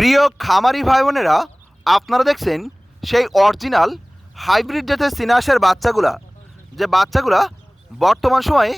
প্রিয় খামারি ভাই বোনেরা আপনারা দেখছেন সেই অরিজিনাল হাইব্রিড জাতের সিনাসের বাচ্চাগুলা, যে বাচ্চাগুলা বর্তমান সময়ে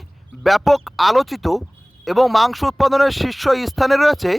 ব্যাপক আলোচিত এবং মাংস উৎপাদনের শীর্ষ স্থানে রয়েছে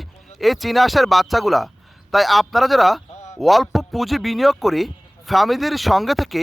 এই চিনাসের বাচ্চাগুলা। তাই আপনারা যারা অল্প পুঁজি বিনিয়োগ করে ফ্যামিলির সঙ্গে থেকে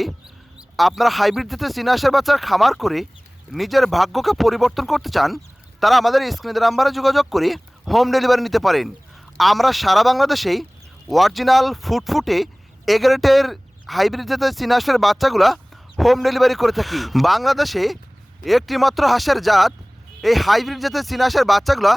আপনারা হাইব্রিড জাতের চিনাসের বাচ্চার খামার করে নিজের ভাগ্যকে পরিবর্তন করতে চান, তারা আমাদের স্ক্রিনের নাম্বারে যোগাযোগ করে হোম ডেলিভারি নিতে পারেন। আমরা সারা বাংলাদেশেই অরিজিনাল ফুটফুটে এগারেটের হাইব্রিড জাতের চিনাসের বাচ্চাগুলা হোম ডেলিভারি করে থাকি। বাংলাদেশে একটি মাত্র হাঁসের জাত এই হাইব্রিড জাতের চিনাসের বাচ্চাগুলা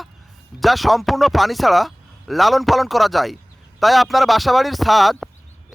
যা সম্পূর্ণ পানি ছাড়া লালন পালন করা যায়। তাই আপনার বাসাবাড়ির ছাদ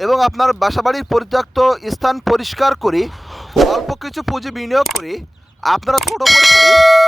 এবং আপনার বাসাবাড়ির পরিত্যক্ত স্থান পরিষ্কার করে, অল্প কিছু পুঁজি বিনিয়োগ করে, আপনারা ছোটো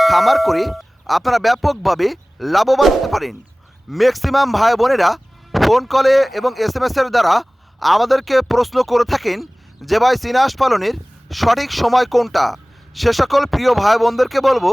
খামার করে আপনারা ব্যাপকভাবে লাভবান হতে পারেন। ম্যাক্সিমাম ভাই বোনেরা ফোন কলে এবং এস এম এসের দ্বারা আমাদেরকে প্রশ্ন করে থাকেন যে ভাই চিনাস পালনের সঠিক সময় কোনটা? সে সকল প্রিয় ভাই বোনদেরকে বলব,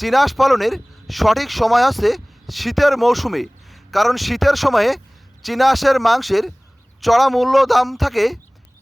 চিনাস পালনের সঠিক সময় আছে শীতের মৌসুমে। কারণ শীতের সময়ে চিনাসের মাংসের চড়া মূল্য দাম থাকে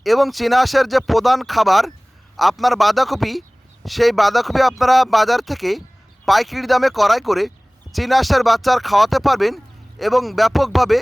এবং চিনাসের যে প্রধান খাবার আপনার বাঁধাকপি, সেই বাঁধাকপি আপনারা বাজার থেকে পাইকারি দামে কড়াই করে চিনাসের বাচ্চার খাওয়াতে পারবেন। এবং ব্যাপকভাবে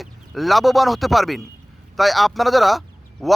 লাভবান হতে পারবেন। তাই আপনারা যারা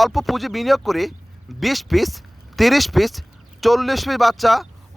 অল্প পুঁজি বিনিয়োগ করে বিশ পিস, তিরিশ পিস, চল্লিশ পিস বাচ্চা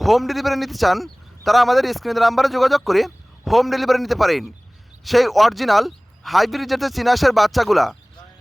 হোম ডেলিভারি নিতে চান, তারা আমাদের স্ক্রিনের নাম্বারে যোগাযোগ করে হোম ডেলিভারি নিতে পারেন। সেই অরিজিনাল হাইব্রিড জাতের চিনাসের বাচ্চাগুলা।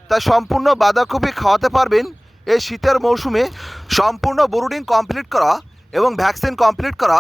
তাই সম্পূর্ণ বাঁধাকপি খাওয়াতে পারবেন এই শীতের মৌসুমে। সম্পূর্ণ ব্রুডিং কমপ্লিট করা এবং ভ্যাকসিন কমপ্লিট করা।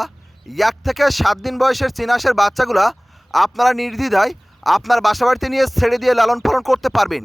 এক থেকে সাত দিন বয়সের চিনাসের বাচ্চাগুলা আপনারা নির্দ্বিধায় আপনার বাসাবাড়িতে নিয়ে ছেড়ে দিয়ে লালন পালন করতে পারবেন।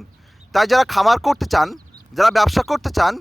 তাই যারা খামার করতে চান, যারা ব্যবসা করতে চান